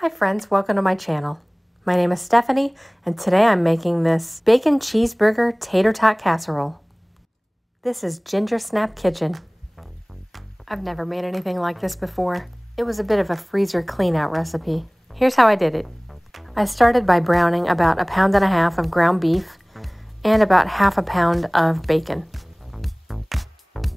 Hi friends, welcome to my channel. My name is Stephanie and today I'm making this bacon cheeseburger tater tot casserole. This is Ginger Snap Kitchen. I've never made anything like this before. It was a bit of a freezer clean out recipe. Here's how I did it. I started by browning about a pound and a half of ground beef and about half a pound of bacon.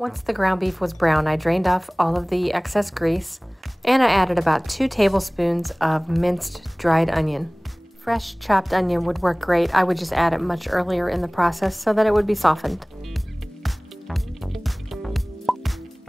Once the ground beef was brown, I drained off all of the excess grease and I added about two tablespoons of minced dried onion. Fresh chopped onion would work great. I would just add it much earlier in the process so that it would be softened.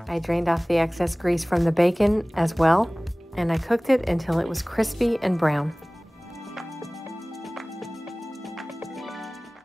I drained off the excess grease from the bacon as well, and I cooked it until it was crispy and brown.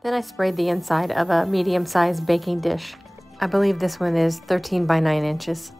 Then I sprayed the inside of a medium-sized baking dish. I believe this one is 13 by 9 inches.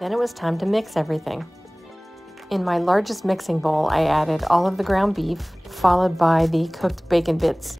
Then it was time to mix everything. In my largest mixing bowl, I added all of the ground beef, followed by the cooked bacon bits.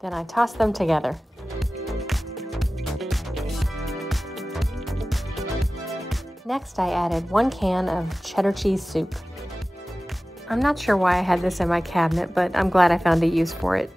Then I tossed them together. Next, I added one can of cheddar cheese soup. I'm not sure why I had this in my cabinet, but I'm glad I found a use for it.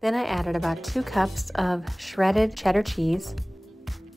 Then I added about two cups of shredded cheddar cheese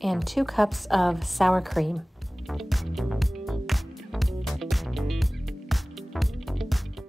and two cups of sour cream.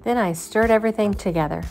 Then I stirred everything together.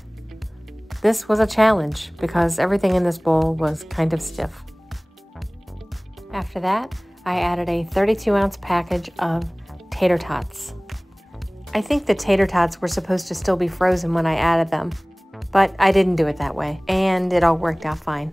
This was a challenge because everything in this bowl was kind of stiff. After that, I added a 32 ounce package of tater tots. I think the tater tots were supposed to still be frozen when I added them, but I didn't do it that way, and it all worked out fine.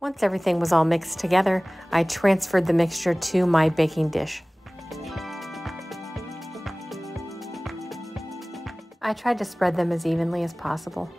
Once everything was all mixed together, I transferred the mixture to my baking dish. I tried to spread them as evenly as possible.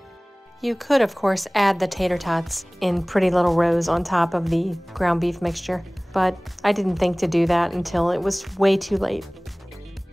You could, of course, add the tater tots in pretty little rows on top of the ground beef mixture, but I didn't think to do that until it was way too late.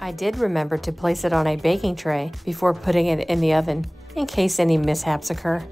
I did remember to place it on a baking tray before putting it in the oven, in case any mishaps occur.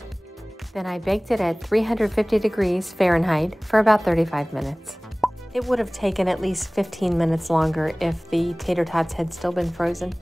Then I baked it at 350 degrees Fahrenheit for about 35 minutes. It would have taken at least 15 minutes longer if the tater tots had still been frozen.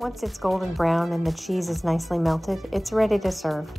Once it's golden brown and the cheese is nicely melted, it's ready to serve.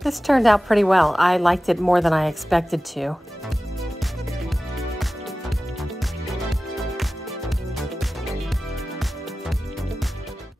This turned out pretty well. I liked it more than I expected to.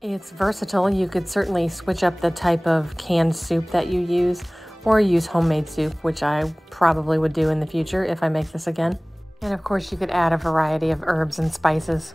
It's versatile. You could certainly switch up the type of canned soup that you use or use homemade soup, which I probably would do in the future if I make this again. And of course you could add a variety of herbs and spices.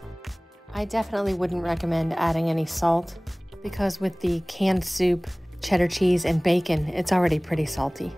I definitely wouldn't recommend adding any salt because with the canned soup, cheddar cheese, and bacon, it's already pretty salty.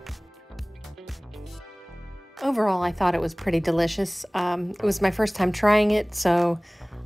Overall, I thought it was pretty delicious. Um, it was my first time trying it, so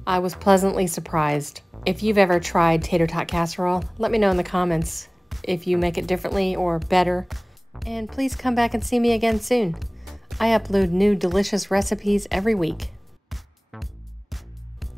I was pleasantly surprised. If you've ever tried tater tot casserole, let me know in the comments if you make it differently or better. And please come back and see me again soon. I upload new delicious recipes every week.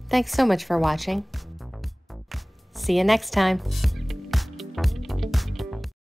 Thanks so much for watching. See you next time.